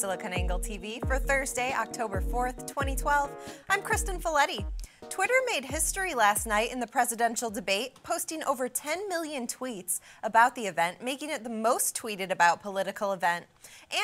SiliconANGLE TV for Thursday, October 4th, 2012. I'm Kristen Folletti. Twitter made history last night in the presidential debate, posting over 10 million tweets about the event, making it the most tweeted about political event.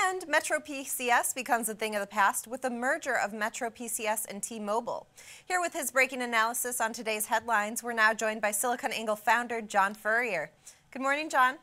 And Metro PCS becomes a thing of the past with the merger of Metro PCS and T-Mobile. Here with his breaking analysis on today's headlines, we're now joined by SiliconANGLE founder John Furrier. Good morning, John.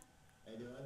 How you doing?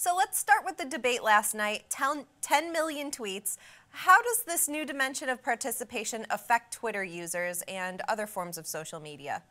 So let's start with the debate last night 10 million tweets. How does this new dimension of participation affect Twitter users and other forms of social media?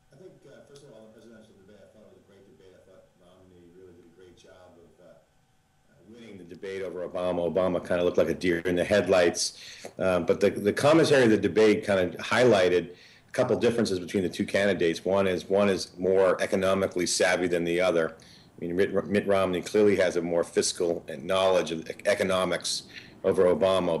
I think, uh, first of all, the presidential debate, I thought it was a great debate. I thought Romney really did a great job of uh, uh, winning the debate over Obama. Obama kind of looked like a deer in the headlights. Um, but the, the commentary of the debate kind of highlighted a couple differences between the two candidates. One is one is more economically savvy than the other. Mean, Mitt Romney clearly has a more fiscal knowledge of economics over Obama.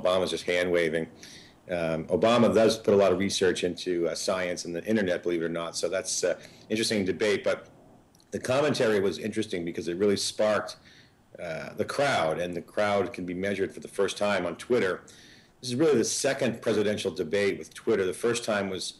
Obama's just hand waving. Um, Obama does put a lot of research into uh, science and the internet, believe it or not. So that's uh, interesting debate. But the commentary was interesting because it really sparked uh, the crowd, and the crowd can be measured for the first time on Twitter. This is really the second presidential debate with Twitter. The first time was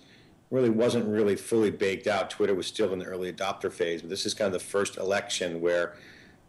really wasn't really fully baked out. Twitter was still in the early adopter phase, but this is kind of the first election where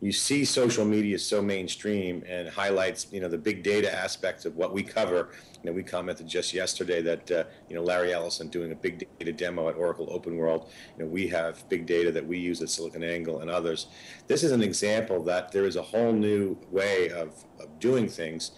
you see social media so mainstream and highlights, you know, the big data aspects of what we cover. You know, we commented just yesterday that, uh, you know, Larry Ellison doing a big data demo at Oracle Open World. You know, we have big data that we use at SiliconANGLE and others. This is an example that there is a whole new way of, of doing things.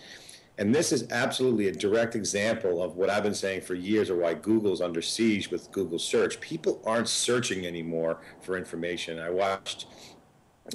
And this is absolutely a direct example of what I've been saying for years or why Google's under siege with Google search. People aren't searching anymore for information. I watched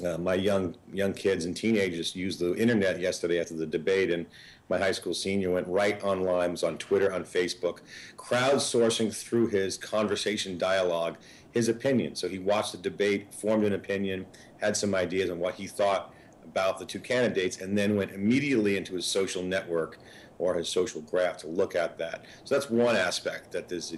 uh, my young young kids and teenagers use the internet yesterday after the debate, and my high school senior went right online, was on Twitter, on Facebook, crowdsourcing through his conversation dialogue his opinion. So he watched the debate, formed an opinion, had some ideas on what he thought about the two candidates and then went immediately into his social network or his social graph to look at that. So that's one aspect that there's a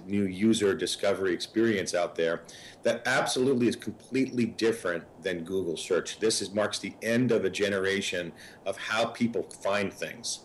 new user discovery experience out there that absolutely is completely different than Google search. This is, marks the end of a generation of how people find things.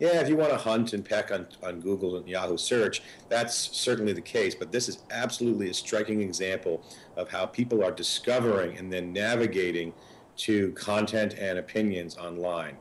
Yeah, if you want to hunt and peck on, on Google and Yahoo search, that's certainly the case. But this is absolutely a striking example of how people are discovering and then navigating to content and opinions online.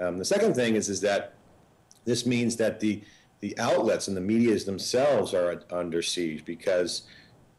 Um, the second thing is, is that this means that the, the outlets and the medias themselves are under siege because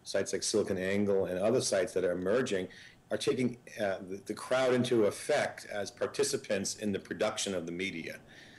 sites like SiliconANGLE and other sites that are emerging are taking uh, the, crowd into effect as participants in the production of the media.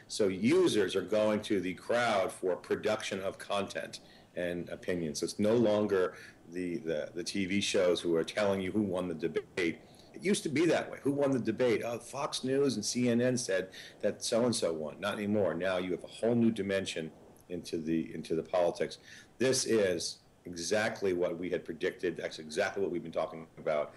So users are going to the crowd for production of content and opinion. So it's no longer the, the, the TV shows who are telling you who won the debate. It used to be that way. Who won the debate? Oh, Fox News and CNN said that so and so won. Not anymore. Now you have a whole new dimension into the into the politics. This is exactly what we had predicted. That's exactly what we've been talking about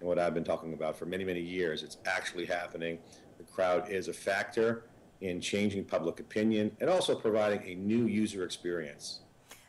and what I've been talking about for many, many years. It's actually happening. The crowd is a factor in changing public opinion and also providing a new user experience.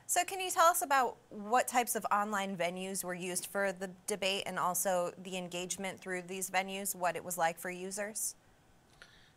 So can you tell us about what types of online venues were used for the debate and also the engagement through these venues, what it was like for users?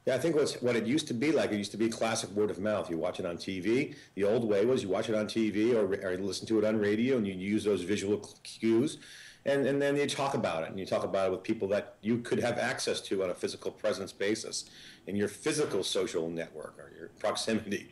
Yeah, I think what it used to be like, it used to be classic word of mouth. You watch it on TV. The old way was you watch it on TV or, or listen to it on radio and you use those visual cues. And, and then you talk about it and you talk about it with people that you could have access to on a physical presence basis in your physical social network or your proximity.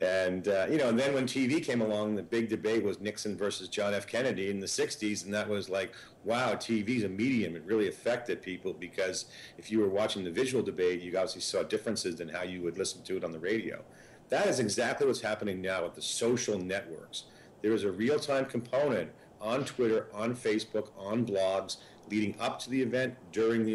And uh, you know, and then when TV came along, the big debate was Nixon versus John F. Kennedy in the '60s, and that was like, wow, TV's a medium. It really affected people because if you were watching the visual debate, you obviously saw differences than how you would listen to it on the radio. That is exactly what's happening now with the social networks. There is a real-time component on Twitter, on Facebook, on blogs, leading up to the event, during the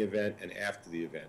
event, and after the event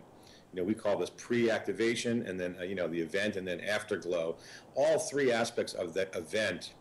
you know, we call this pre-activation and then, uh, you know, the event and then afterglow. All three aspects of that event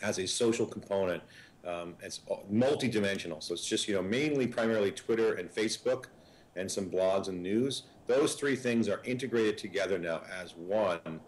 has a social component. Um, it's multi-dimensional. So it's just, you know, mainly primarily Twitter and Facebook and some blogs and news. Those three things are integrated together now as one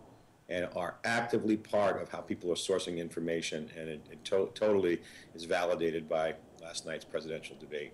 and are actively part of how people are sourcing information. And it, it to totally is validated by last night's presidential debate.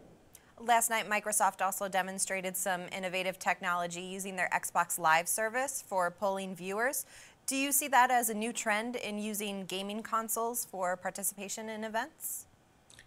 Last night, Microsoft also demonstrated some innovative technology using their Xbox Live service for polling viewers. Do you see that as a new trend in using gaming consoles for participation in events?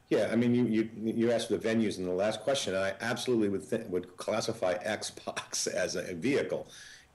Yeah, I mean, you, you, you asked the venues in the last question. I absolutely would, would classify Xbox as a vehicle.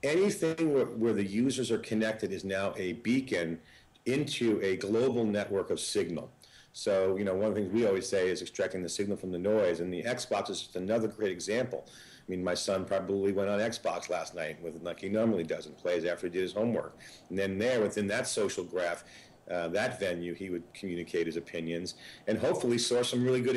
Anything where, where the users are connected is now a beacon into a global network of signal. So, you know, one of the things we always say is extracting the signal from the noise, and the Xbox is just another great example. I mean, my son probably went on Xbox last night with like he normally does and plays after he did his homework. And then there, within that social graph, uh, that venue, he would communicate his opinions and hopefully source some really good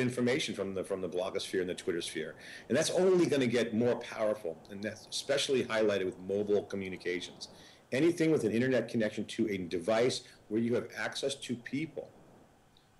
information from the from the blogosphere and the Twitter sphere. And that's only going to get more powerful, and that's especially highlighted with mobile communications. Anything with an internet connection to a device where you have access to people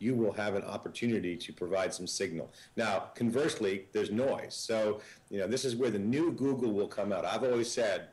you will have an opportunity to provide some signal. Now, conversely, there's noise. So, you know, this is where the new Google will come out. I've always said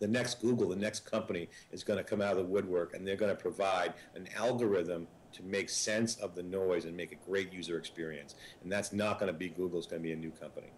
the next Google, the next company is going to come out of the woodwork and they're going to provide an algorithm to make sense of the noise and make a great user experience. And that's not going to be Google, it's going to be a new company.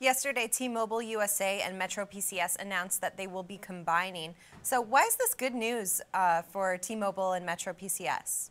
Yesterday, T-Mobile USA and Metro PCS announced that they will be combining. So why is this good news uh, for T-Mobile and Metro PCS?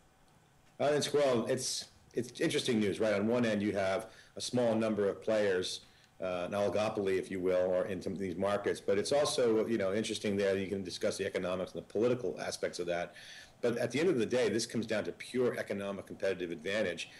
Uh, it's well, it's it's interesting news, right? On one end, you have a small number of players, uh, an oligopoly, if you will, or in some of these markets. But it's also, you know, interesting there. You can discuss the economics and the political aspects of that. But at the end of the day, this comes down to pure economic competitive advantage.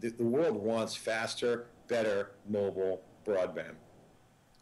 The, the world wants faster, better mobile broadband,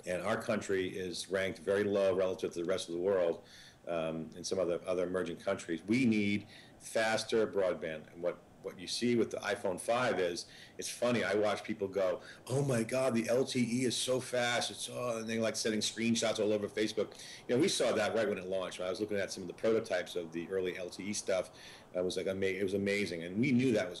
and our country is ranked very low relative to the rest of the world. Um, in some other other emerging countries, we need faster broadband. And what, what you see with the iPhone 5 is, it's funny. I watch people go, "Oh my God, the LTE is so fast!" It's oh, and they like sending screenshots all over Facebook. You know, we saw that right when it launched. I was looking at some of the prototypes of the early LTE stuff, I was like, ama- it was amazing, and we knew that was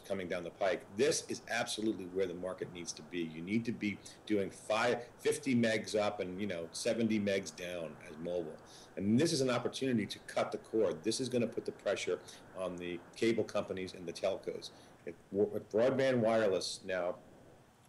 coming down the pike. This is absolutely where the market needs to be. You need to be doing five, 50 megs up and you know 70 megs down as mobile. And this is an opportunity to cut the cord. This is going to put the pressure on the cable companies and the telcos. If, if broadband wireless now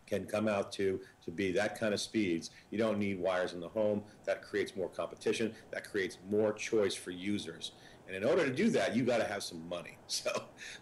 can come out to to be that kind of speeds you don't need wires in the home that creates more competition that creates more choice for users and in order to do that you got to have some money so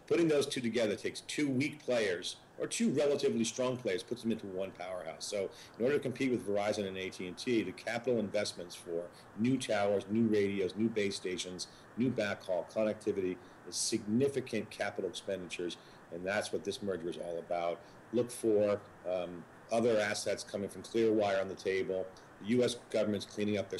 putting those two together takes two weak players or two relatively strong players puts them into one powerhouse. So in order to compete with Verizon and AT&T, the capital investments for new towers, new radios, new base stations, new backhaul connectivity significant capital expenditures, and that's what this merger is all about. Look for um, other assets coming from Clearwire on the table. The U.S. government's cleaning up their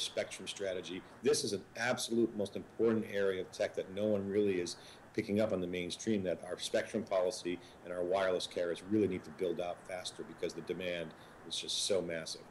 spectrum strategy. This is an absolute most important area of tech that no one really is picking up on the mainstream that our spectrum policy and our wireless carriers really need to build out faster because the demand is just so massive.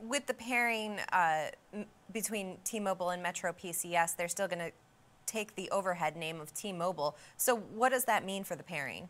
With the pairing uh, between T-Mobile and Metro PCS, they're still going to take the overhead name of T-Mobile. So what does that mean for the pairing?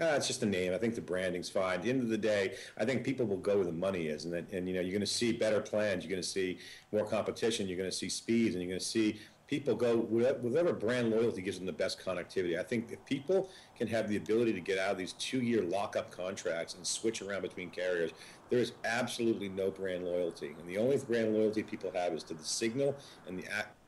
Uh, it's just a name. I think the branding's fine. At the end of the day, I think people will go where the money is, and that, and you know you're going to see better plans. You're going to see more competition. You're going to see speeds, and you're going to see people go with whatever brand loyalty gives them the best connectivity. I think if people can have the ability to get out of these two-year lockup contracts and switch around between carriers, there is absolutely no brand loyalty, and the only brand loyalty people have is to the signal and the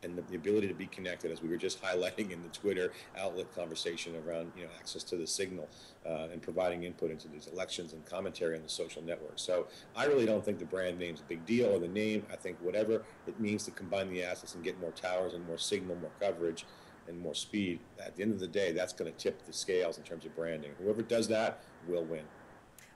and the, ability to be connected, as we were just highlighting in the Twitter outlet conversation around you know access to the signal uh, and providing input into these elections and commentary on the social network. So I really don't think the brand name's a big deal or the name. I think whatever it means to combine the assets and get more towers and more signal, more coverage, and more speed. At the end of the day, that's going to tip the scales in terms of branding. Whoever does that will win.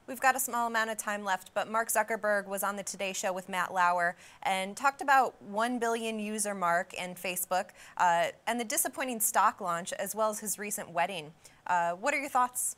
We've got a small amount of time left, but Mark Zuckerberg was on the Today Show with Matt Lauer and talked about 1 billion user mark and Facebook uh, and the disappointing stock launch as well as his recent wedding. Uh, what are your thoughts?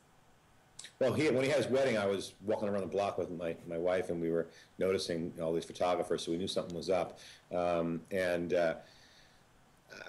Well, he, when he had his wedding, I was walking around the block with my, my wife, and we were noticing all these photographers, so we knew something was up. Um, and uh,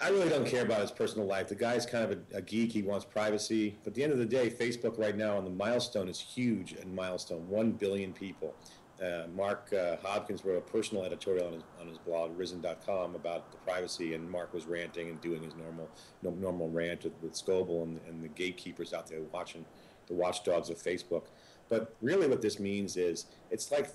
I really don't care about his personal life. The guy's kind of a, a, geek. He wants privacy. But at the end of the day, Facebook right now on the milestone is huge and milestone 1 billion people. Uh, Mark uh, Hopkins wrote a personal editorial on his, on his blog, risen.com, about the privacy, and Mark was ranting and doing his normal no, normal rant with, with Scoble and, and the gatekeepers out there watching the watchdogs of Facebook. But really, what this means is it's like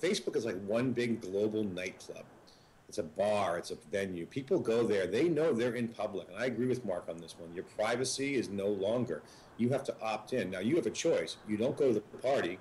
Facebook is like one big global nightclub. It's a bar, it's a venue. People go there, they know they're in public. And I agree with Mark on this one. Your privacy is no longer. You have to opt in. Now, you have a choice. You don't go to the party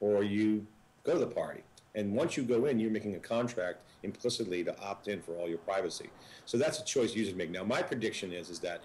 or you go to the party. And once you go in, you're making a contract implicitly to opt in for all your privacy. So that's a choice users make. Now, my prediction is, is that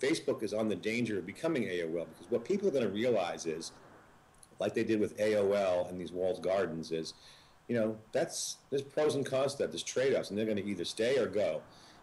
Facebook is on the danger of becoming AOL because what people are going to realize is, like they did with AOL and these walled gardens, is, you know, that's there's pros and cons to that. There's trade-offs, and they're going to either stay or go.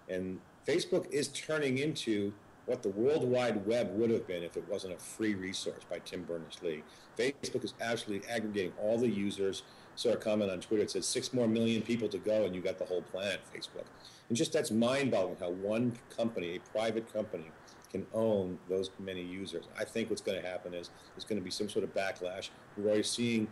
And Facebook is turning into what the World Wide Web would have been if it wasn't a free resource by Tim Berners-Lee. Facebook is absolutely aggregating all the users. Saw a comment on Twitter. It says six more million people to go, and you got the whole planet. Facebook, and just that's mind-boggling how one company, a private company, can own those many users. I think what's going to happen is there's going to be some sort of backlash. We're already seeing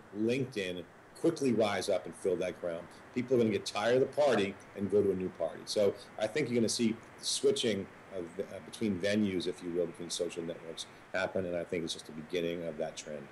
LinkedIn quickly rise up and fill that ground. People are going to get tired of the party and go to a new party. So I think you're going to see switching of, uh, between venues, if you will, between social networks happen, and I think it's just the beginning of that trend.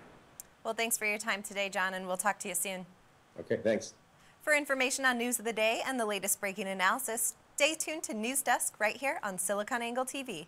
Well, thanks for your time today, John, and we'll talk to you soon. Okay, thanks. For information on news of the day and the latest breaking analysis, stay tuned to News Desk right here on SiliconANGLE TV.